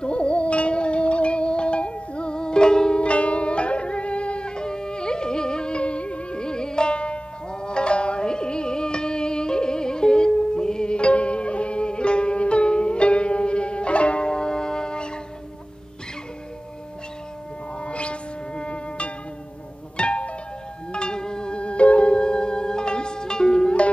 多是。